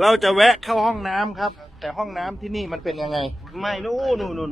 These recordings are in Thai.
เราจะแวะเข้าห้องน้ำครับ แต่ห้องน้ำที่นี่มันเป็นยังไง ไม่นู่นนู่นนู่น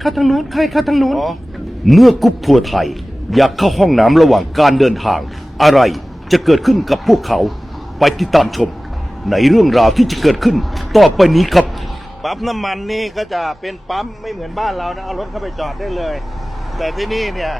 เข้าทางนู้นใครเข้าทางนู้นเมื่อกรุ๊ปทัวร์ไทย อยากเข้าห้องน้ำระหว่างการเดินทาง อะไรจะเกิดขึ้นกับพวกเขา ไปติดตามชม ในเรื่องราวที่จะเกิดขึ้น ต่อไปนี้ครับ ปั๊มน้ำมันนี่ก็จะเป็นปั๊มไม่เหมือนบ้านเรานะเอารถเข้าไปจอดได้เลย แต่ที่นี่เนี่ย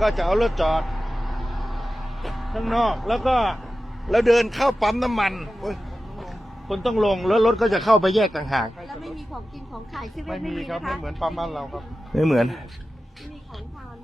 ก็จะเอารถจอดข้างนอกแล้วก็แล้วเดินเข้าปั๊มน้ำมันโอ้ย คนต้องลงแล้วรถก็จะเข้าไปแยกต่างหากแล้วไม่มีของกินของขายใช่ไหมไม่มีครับนะะไม่เหมือนปั๊มบ้านเราครับไม่เหมือนไม่มีของทาน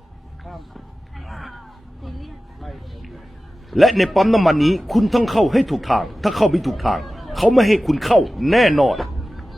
ซีเรียสและในปั๊มน้ำมันนี้คุณต้องเข้าให้ถูกทาง ถ้าเข้าไม่ถูกทาง เขาไม่ให้คุณเข้าแน่นอน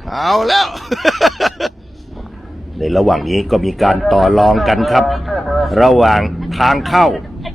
เอาแล้ว ในระหว่างนี้ก็มีการต่อรองกันครับ ระหว่างทางเข้า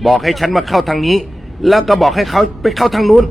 บอกให้ฉันมาเข้าทางนี้ แล้วก็บอกให้เขาไปเข้าทางนู้น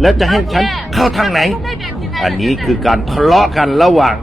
แล้วจะให้ฉันเข้าทางไหน อันนี้คือการทะเลาะกันระหว่าง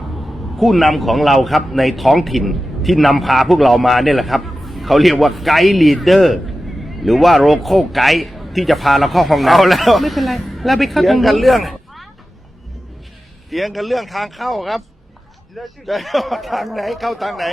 ผู้นำของเราครับในท้องถิ่นที่นำพาพวกเรามาเนี่ยแหละครับ เขาเรียกว่าไกด์ลีดเดอร์หรือว่าโรโคไกด์ที่จะพาเราเข้าห้องน้ำเอาแล้วไม่เป็นไรเราไปเข้าเถียทางงกันนู้นเรื่องเถียงกันเรื่องทางเข้าครับจะเข้าทางไหนเข้าทางไหน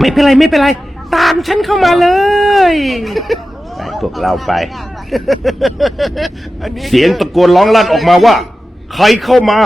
ไม่เป็นไรไม่เป็นไร ตามฉันเข้ามาเลยไปพวกเราไปอันนี้เสียงตะโกนร้องลั่นออกมาว่า ใครเข้ามา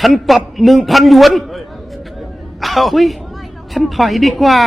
ฉันปรับหนึ่งพันหยวนเอาอุ้ยฉันถอยดีกว่า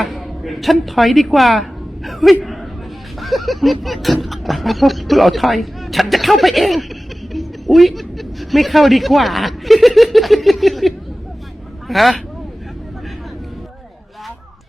ฉันถอยดีกว่าอุ้ยพวกเราถอย ฉันจะเข้าไปเอง อุ้ยไม่เข้าดีกว่า ฮะ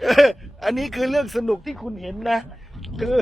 เอออันนี้คือเรื่องสนุกที่คุณเห็นนะ คือ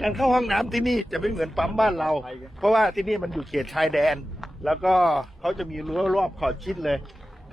การเข้าห้องน้ำที่นี่จะไม่เหมือนปั๊มบ้านเรา เพราะว่าที่นี่มันอยู่เขตชายแดน แล้วก็เขาจะมีรั้วรอบขอบชิดเลย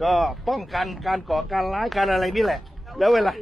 ก็ป้องกันการก่อการร้ายการอะไรนี่แหละ แล้วเวลา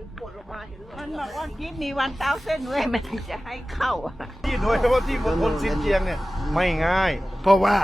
มันบอกว่ากิฟมีวันเต้าเส้นเว้ยมันจะให้เข้าอะที่โดยเฉพาะที่มณฑลซินเจียงเนี่ย ไม่ง่าย เพราะว่า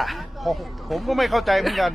ผมผมก็ไม่เข้าใจเหมือนกัน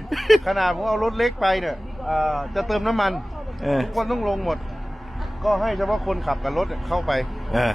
ขนาดผมเอารถเล็กไปเนี่ยอ่าจะเติมน้ำมันเออทุกคนต้องลงหมด ก็ให้เฉพาะคนขับกับรถเข้าไปเออ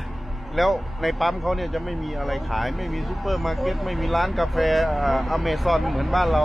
แล้วในปั๊มเขาเนี่ยจะไม่มีอะไรขาย ไม่มีซูเปอร์มาร์เก็ตไม่มีร้านกาแฟอเมซอนเหมือนบ้านเรา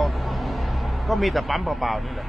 ก็มีแต่ปั๊มเปล่าๆนี่แหละ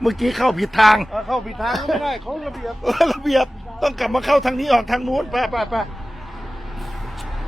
เมื่อกี้เข้าผิดทาง เออเข้าผิดทางก็ไม่ได้เขาระเบียบ เออระเบียบต้องกลับมาเข้าทางนี้ออกทางนู้นไปไปไป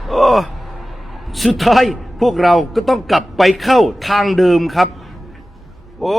โอ้สุดท้ายพวกเราก็ต้องกลับไปเข้าทางเดิมครับ โอ้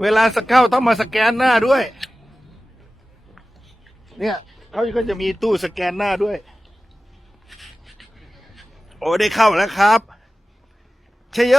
เวลาสกเข้าต้องมาสแกนหน้าด้วย เนี่ยเขาก็จะมีตู้สแกนหน้าด้วย โอ้ได้เข้าแล้วครับเชยโย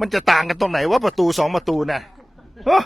มันจะต่างกันตรงไหนว่าประตูสองประตูน่ะฮะ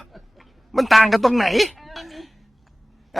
มันต่างกันตรงไหน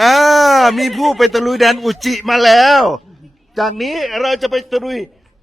อ่ามีผู้ไปตะลุยแดนอุจิมาแล้ว จากนี้เราจะไปตะลุย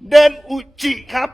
แดนอุจิครับ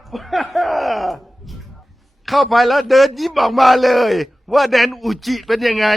เข้าไปแล้วเดินยิ้มออกมาเลย ว่าแดนอุจิเป็นยังไง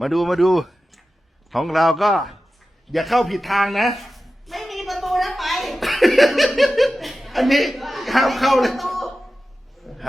มาดูมาดู ของเราก็ อย่าเข้าผิดทางนะ ไม่มีประตูแล้วไป อันนี้ห้ามเข้าเลยประตู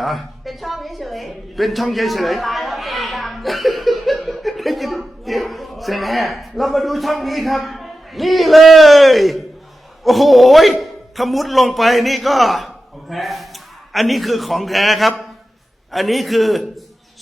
ฮะเป็นช่องเฉยเป็นช่องเฉยๆตายแล้วเสียงดังๆได้ยินเสียงเสียงแห่เรามาดูช่องนี้ครับ นี่เลย โอ้โหยถ้ามุดลงไปนี่ก็อันนี้คือของแท้ครับ อันนี้คือ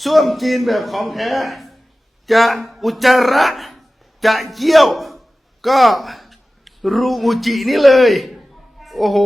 ส้วมจีนแบบของแท้ จะอุจจาระจะเยี่ยว ก็รูอุจินี่เลย โอ้โห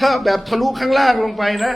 ถ้าแบบทะลุข้างล่างลงไปนะ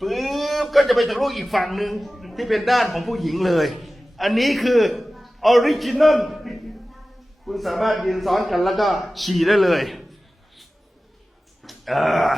ปึ๊บก็จะไปทะลุอีกฝั่งหนึ่งที่เป็นด้านของผู้หญิงเลย อันนี้คือออริจิน l ลคุณสามารถยืนซ้อนกันแล้วก็ฉี่ได้เลยเอ่อ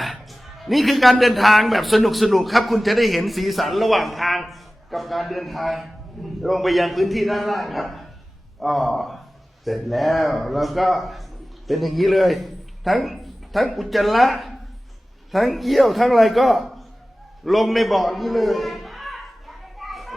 นี่คือการเดินทางแบบสนุกสนุกครับ คุณจะได้เห็นสีสันระหว่างทางกับการเดินทาง ลงไปยังพื้นที่ด้านล่างครับอ๋อเสร็จแล้วแล้วก็เป็นอย่างนี้เลย ทั้งทั้งอุจจาระทั้งเยี่ยวทั้งอะไรก็ ลงในบ่อนี้เลย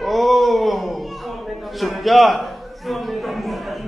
โอ้ สุดยอด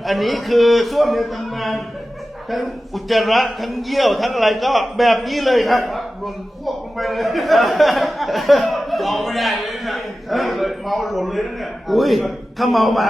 อันนี้คือส้วมในตำนาน ทั้งอุจจาระ ทั้งเยี่ยว ทั้งอะไรก็แบบนี้เลยครับหล่นควบลงไปเลยเมาไม่ได้เลยนะเมาหล่นเลยนะเนี่ย อุ้ย ถ้าเมามา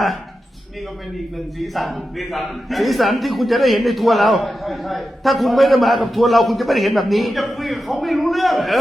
นี่ก็เป็นอีกหนึ่งสีสันสีสันสีสันที่คุณจะได้เห็นในทัวร์เรา ใช่ใช่ถ้าคุณไม่ได้มากับทัวร์เราคุณจะไม่ได้เห็นแบบนี้ จะคุยกับเขาไม่รู้เรื่อง เอ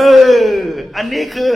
อ อันนี้คือ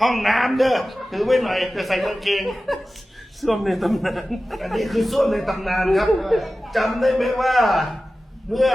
ห้องน้ำเด้อถือไว้หน่อยจะใส่กางเกง ส้วมในตำนานอันนี้คือส้วมในตำนานครับจำได้ไหมว่าเมื่อ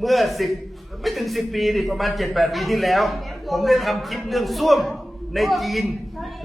เมื่อสิบไม่ถึงสิบปีดิประมาณเจ็ดแปดปีที่แล้ว ผมได้ทำคลิปเรื่องส้วมในจีน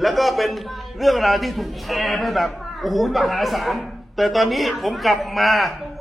แล้วก็เป็นเรื่องราวที่ถูกแชร์ไปแบบ โอ้โหมหาศาลแต่ตอนนี้ผมกลับมา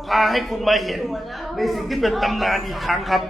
พาให้คุณมาเห็น ในสิ่งที่เป็นตำนานอีกครั้งครับ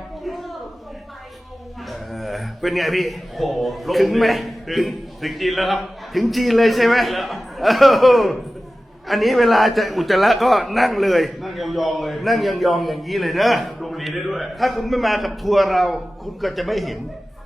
เอ่อเป็นไงพี่ โอ้โหถึงไหม ถึงถึงจีนแล้วครับ ถึงจีนเลยใช่ไหมเอออันนี้เวลาจะอุจจาระก็นั่งเลย นั่งยองๆเลยนั่งยองๆอย่างนี้เลยเนอะ ดูดีได้ด้วย ถ้าคุณไม่มากับทัวร์เรา คุณก็จะไม่เห็น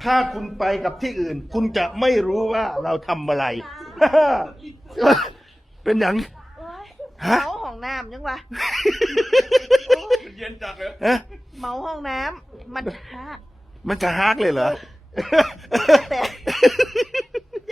ถ้าคุณไปกับที่อื่น คุณจะไม่รู้ว่าเราทำอะไร เป็นอย่างฮะเมาห้องน้ำยังวะเย็นจัดเลยฮะเมาห้องน้ำมันฮะมันจะฮากเลยเหรอแต่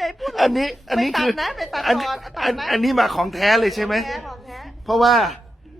ยายพูดอันนี้ อันนี้คือไปตัดนะไปตัดอันก่อนตัดอันนะอันนี้มาของแท้เลยใช่ไหมแท้ของแท้เพราะว่า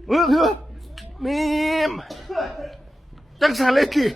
เออคือมีมจังสารเลยกี่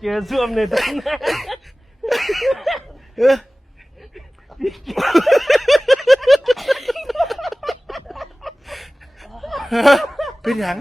เจอส้วมในตำนาน เป็นหยัง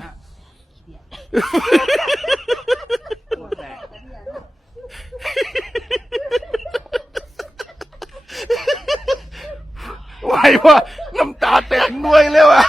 ไหวว่าน้ำตาแตกด้วยแล้วอะ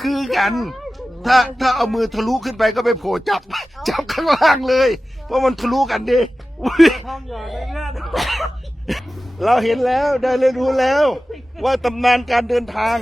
คือกัน ถ้าถ้าเอามือทะลุขึ้นไปก็ไปโผล่จับ จับข้างล่างเลย เพราะมันทะลุกันดิอุ๊ยห้องอย่าได้ลาดเราเห็นแล้วได้เรียนรู้แล้ว ว่าตำนานการเดินทาง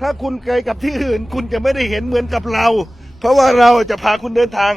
ถ้าคุณเคยกับที่อื่น คุณจะไม่ได้เห็นเหมือนกับเรา เพราะว่าเราจะพาคุณเดินทาง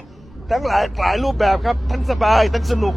ทั้งหลายหลายรูปแบบครับ ทั้งสบาย ทั้งสนุก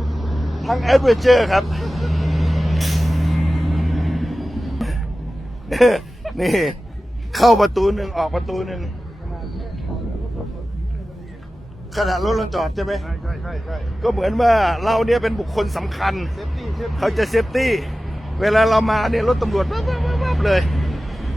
ทั้งแอดเวนเจอร์ครับ นี่ เข้าประตูหนึ่งออกประตูหนึ่ง ขณะรถลงจอดใช่ไหม ใช่ใช่ใช่ใช่ก็เหมือนว่าเราเนี่ยเป็นบุคคลสำคัญ เซฟตี้เซฟตี้เขาจะเซฟตี้ เวลาเรามาเนี่ยรถตำรวจวับวับวับวับเลย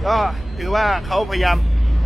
ก็ถือว่าเขาพยายาม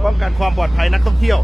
ป้องกันความปลอดภัยนักท่องเที่ยว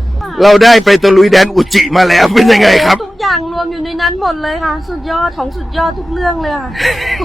เราได้ไปตะลุยแดนอุจิมาแล้วเป็นยังไงครับ ทุกอย่างรวมอยู่ในนั้นหมดเลยค่ะ สุดยอดของสุดยอดทุกเรื่องเลยค่ะ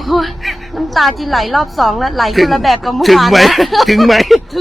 โอ้ยน้ำตาจีไหลรอบสองแล้วไหลคนละแบบกับเมื่อถึงวานไหมนะถึงไหม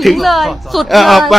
ถึงเลย สุดเอาเลเอาย ไป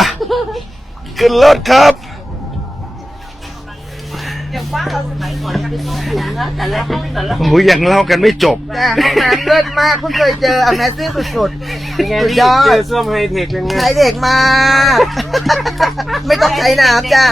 ขึ้นรถครับอย่าง ว่าเราสมัยก่อนจะไปต้องถุงนะแต่ละห้องแต่ละโอ้โหยังเล่ากันไม่จบจ้าห้องน้ำเลิศมากเพิ่งเคยเจอ Amazing สุดเป็นไงสุดพี่ยอดเจอส้วมไฮเทคเป็นไงๆใช้เด็กมาก ไม่ต้องใช้น้ำจ้า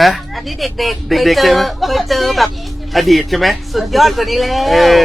ฮะ อันนี้เด็กๆเด็เคยกๆเจใช่อไหมเคยเจอแบบอดีตใช่ไหมสุดยอดกว่านี้แล้เอวอ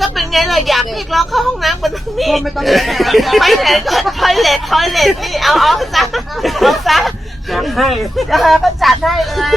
ก็เป็นไงล่ะอยากเรียกร้องเข้าห้องน้ำบนตรงนี้ไม่ต้องใช้น้ำไม่เห็นก็ทอยเล็ตทอยเล็ตนี่เอาเอาซะเอาซะ อยากให้จะก็จัดให้เลย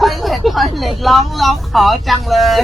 ทอยเล็ตทอยเล็ตร้องร้องขอจังเลย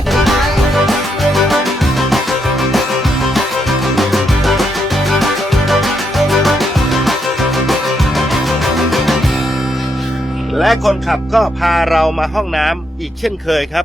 และคนขับก็พาเรามาห้องน้ำอีกเช่นเคยครับ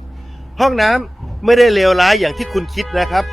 ห้องน้ำไม่ได้เลวร้ายอย่างที่คุณคิดนะครับ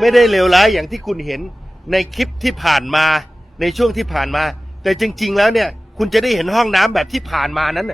ไม่ได้เลวร้ายอย่างที่คุณเห็นในคลิปที่ผ่านมาในช่วงที่ผ่านมา แต่จริง ๆ แล้วเนี่ย คุณจะได้เห็นห้องน้ำแบบที่ผ่านมานั้น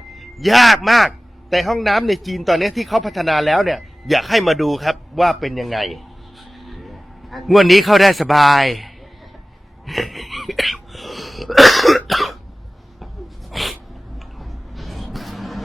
ยากมาก แต่ห้องน้ำในจีนตอนนี้ที่เขาพัฒนาแล้วเนี่ย อยากให้มาดูครับว่าเป็นยังไงงวดนี้เข้าได้สบาย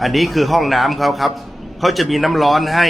อันนี้คือห้องน้ำเขาครับ เขาจะมีน้ำร้อนให้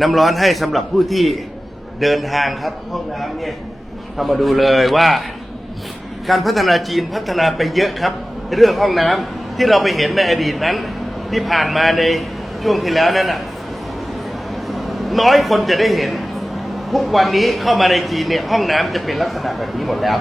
น้ำร้อนให้สำหรับผู้ที่เดินทางครับ ห้องน้ำเนี่ยเข้ามาดูเลยว่า การพัฒนาจีนพัฒนาไปเยอะครับ เรื่องห้องน้ำที่เราไปเห็นในอดีตนั้น ที่ผ่านมาในช่วงที่แล้วนั้นน่ะ น้อยคนจะได้เห็น ทุกวันนี้เข้ามาในจีนเนี่ยห้องน้ำจะเป็นลักษณะแบบนี้หมดแล้ว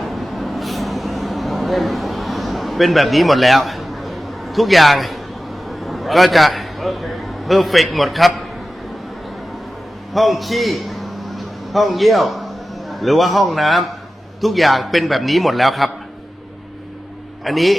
เป็นแบบนี้หมดแล้ว ทุกอย่างก็จะเพอร์เฟกหมดครับ ห้องขี้ ห้องเยี่ยว หรือว่าห้องน้ำ ทุกอย่างเป็นแบบนี้หมดแล้วครับ อันนี้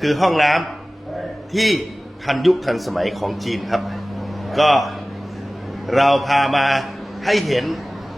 คือห้องน้ำที่ทันยุคทันสมัยของจีนครับ ก็เราพามาให้เห็น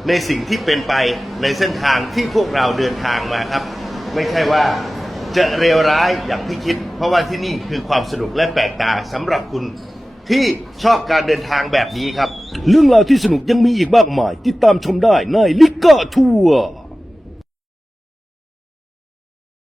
ในสิ่งที่เป็นไปในเส้นทางที่พวกเราเดินทางมาครับ ไม่ใช่ว่าจะเลวร้ายอย่างที่คิด เพราะว่าที่นี่คือความสนุกและแปลกตาสำหรับคุณที่ชอบการเดินทางแบบนี้ครับ เรื่องราวที่สนุกยังมีอีกมากมาย ติดตามชมได้ในลิก้าทัวร์